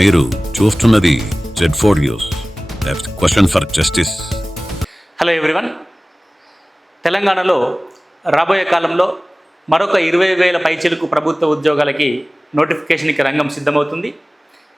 మీరు చూస్తున్నది Z four news question for justice hello everyone తెలంగాణలో రాబోయే కాలంలో మరొక ఇరవై వేల పైచిలకు ప్రభుత్వ ఉద్యోగాలకి నోటిఫికేషన్కి రంగం సిద్ధమవుతుంది.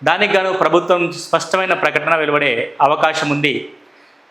దానికి గాను ప్రభుత్వం స్పష్టమైన ప్రకటన వెలువడే అవకాశం ఉంది.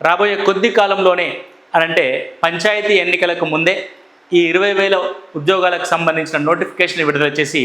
రాబోయే కొద్ది కాలంలోనే అనంటే పంచాయతీ ఎన్నికలకు ముందే ఈ ఇరవై వేల ఉద్యోగాలకు సంబంధించిన నోటిఫికేషన్ విడుదల చేసి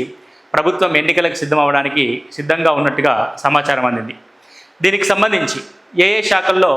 ప్రభుత్వం ఎన్నికలకు సిద్ధం అవ్వడానికి సిద్ధంగా ఉన్నట్టుగా సమాచారం అందింది. దీనికి సంబంధించి ఏ ఏ శాఖల్లో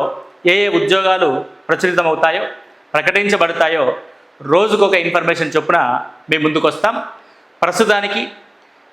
ఏ ఏ ఉద్యోగాలు ప్రచురితమవుతాయో ప్రకటించబడతాయో రోజుకొక ఇన్ఫర్మేషన్ చొప్పున మేము ముందుకు వస్తాం ప్రస్తుతానికి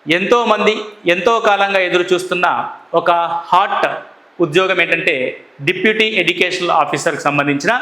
ఎంతోమంది ఎంతో కాలంగా ఎదురు చూస్తున్న ఒక హాట్ ఉద్యోగం ఏంటంటే డిప్యూటీ ఎడ్యుకేషనల్ ఆఫీసర్కి సంబంధించిన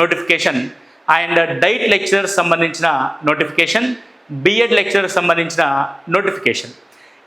నోటిఫికేషన్ అండ్ డైట్ లెక్చరర్ సంబంధించిన నోటిఫికేషన్. బిఎడ్ లెక్చరర్ సంబంధించిన నోటిఫికేషన్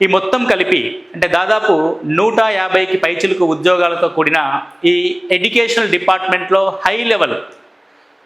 ఈ మొత్తం కలిపి అంటే దాదాపు నూట యాభైకి పైచిలకు ఉద్యోగాలతో కూడిన ఈ ఎడ్యుకేషనల్ డిపార్ట్మెంట్లో హై లెవెల్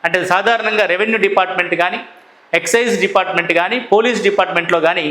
అంటే సాధారణంగా రెవెన్యూ డిపార్ట్మెంట్ కానీ ఎక్సైజ్ డిపార్ట్మెంట్ కానీ పోలీస్ డిపార్ట్మెంట్లో కానీ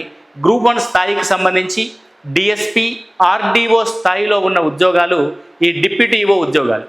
గ్రూప్ వన్ స్థాయికి సంబంధించి డిఎస్పి ఆర్డీఓ స్థాయిలో ఉన్న ఉద్యోగాలు ఈ డిప్యూటీఓ ఉద్యోగాలు.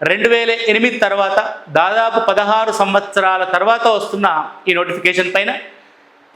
రెండు వేల ఎనిమిది తర్వాత దాదాపు పదహారు సంవత్సరాల తర్వాత వస్తున్న ఈ నోటిఫికేషన్ పైన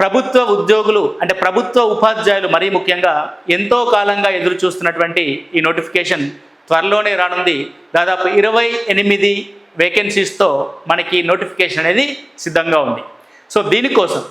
ప్రభుత్వ ఉద్యోగులు అంటే ప్రభుత్వ ఉపాధ్యాయులు మరీ ముఖ్యంగా ఎంతో కాలంగా ఎదురు చూస్తున్నటువంటి ఈ నోటిఫికేషన్ త్వరలోనే రానుంది. దాదాపు ఇరవై ఎనిమిది వేకెన్సీస్తో మనకి నోటిఫికేషన్ అనేది సిద్ధంగా ఉంది. సో దీనికోసం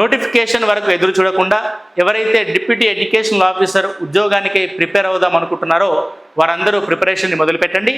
నోటిఫికేషన్ వరకు ఎదురు చూడకుండా ఎవరైతే డిప్యూటీ ఎడ్యుకేషనల్ ఆఫీసర్ ఉద్యోగానికి ప్రిపేర్ అవుదాం అనుకుంటున్నారో వారందరూ ప్రిపరేషన్ని మొదలుపెట్టండి.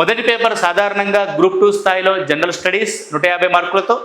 మొదటి పేపర్ సాధారణంగా గ్రూప్ టూ స్థాయిలో జనరల్ స్టడీస్ నూట యాభై మార్కులతో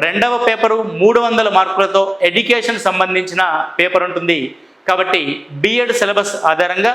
రెండవ పేపరు మూడు వందల మార్కులతో ఎడ్యుకేషన్ సంబంధించిన పేపర్ ఉంటుంది. కాబట్టి బీఎడ్ సిలబస్ ఆధారంగా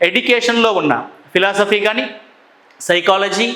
ఎడ్యుకేషన్లో ఉన్న ఫిలాసఫీ కానీ psychology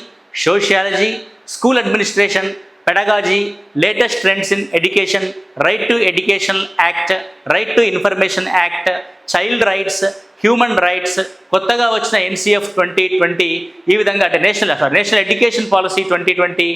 sociology school administration pedagogy latest trends in education right to education act right to information act child rights human rights కొత్తగా వచ్చిన ఎన్సిఎఫ్ ట్వంటీ ట్వంటీ ఈ విధంగా అంటే national national education policy twenty twenty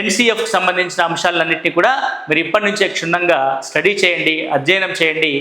ఎన్సీఎఫ్కి సంబంధించిన అంశాలన్నింటినీ కూడా మీరు ఇప్పటి నుంచే క్షుణ్ణంగా స్టడీ చేయండి అధ్యయనం చేయండి.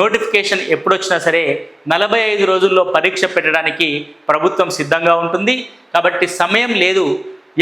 నోటిఫికేషన్ ఎప్పుడొచ్చినా సరే నలభై ఐదు రోజుల్లో పరీక్ష పెట్టడానికి ప్రభుత్వం సిద్ధంగా ఉంటుంది. కాబట్టి సమయం లేదు.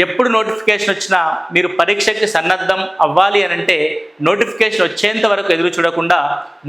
ఎప్పుడు నోటిఫికేషన్ వచ్చినా మీరు పరీక్షకి సన్నద్ధం అవ్వాలి అని అంటే నోటిఫికేషన్ వచ్చేంత వరకు ఎదురు చూడకుండా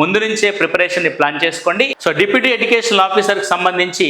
ముందు నుంచే ప్రిపరేషన్ని ప్లాన్ చేసుకోండి. సో డిప్యూటీ ఎడ్యుకేషన్ ఆఫీసర్కి సంబంధించి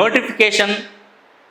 నోటిఫికేషన్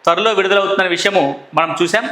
త్వరలో విడుదలవుతున్న విషయము మనం చూసాం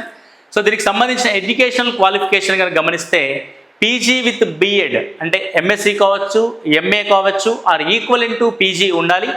సో దీనికి సంబంధించిన ఎడ్యుకేషనల్ క్వాలిఫికేషన్ కనుక గమనిస్తే పీజీ విత్ బీఎడ్ అంటే ఎంఎస్సి కావచ్చు ఎంఏ కావచ్చు ఆర్ ఈక్వల్ టు పీజీ ఉండాలి.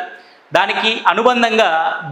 దానికి అనుబంధంగా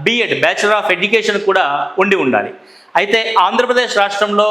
బీఎడ్ బ్యాచులర్ ఆఫ్ ఎడ్యుకేషన్ కూడా ఉండి ఉండాలి. అయితే ఆంధ్రప్రదేశ్ రాష్ట్రంలో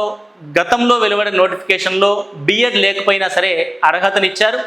గతంలో వెలువడిన నోటిఫికేషన్లో బీఎడ్ లేకపోయినా సరే అర్హతనిచ్చారు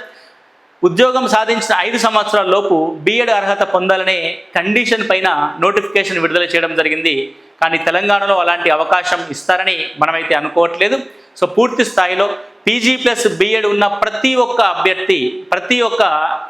ఉద్యోగం సాధించిన ఐదు సంవత్సరాల లోపు బీఎడ్ అర్హత పొందాలనే కండిషన్ పైన నోటిఫికేషన్ విడుదల చేయడం జరిగింది. కానీ తెలంగాణలో అలాంటి అవకాశం ఇస్తారని మనమైతే అనుకోవట్లేదు. సో పూర్తి స్థాయిలో పీజీ ప్లస్ బీఎడ్ ఉన్న ప్రతి ఒక్క అభ్యర్థి ప్రతి ఒక్క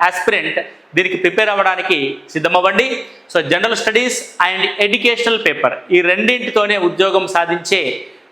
ఆస్పిరెంట్ దీనికి ప్రిపేర్ అవ్వడానికి సిద్ధమవ్వండి. So general studies and educational paper ఈ రెండింటితోనే ఉద్యోగం సాధించే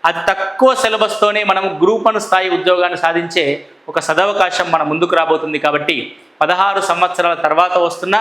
అతి తక్కువ సిలబస్తోనే మనం గ్రూప్ వన్ స్థాయి ఉద్యోగాన్ని సాధించే ఒక సదవకాశం మన ముందుకు రాబోతుంది కాబట్టి పదహారు సంవత్సరాల తర్వాత వస్తున్న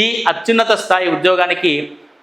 ఈ అత్యున్నత స్థాయి ఉద్యోగానికి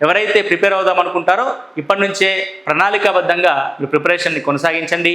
ఎవరైతే ప్రిపేర్ అవుదాం అనుకుంటారో ఇప్పటి నుంచే ప్రణాళికాబద్ధంగా మీరు ప్రిపరేషన్ని కొనసాగించండి.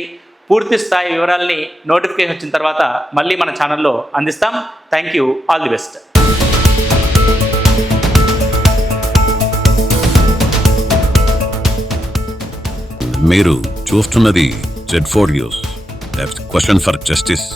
పూర్తి స్థాయి వివరాల్ని నోటిఫికేషన్ వచ్చిన తర్వాత మళ్ళీ మన ఛానల్లో అందిస్తాం. Thank you all the best మీరు చూస్తున్నది Z four news question for justice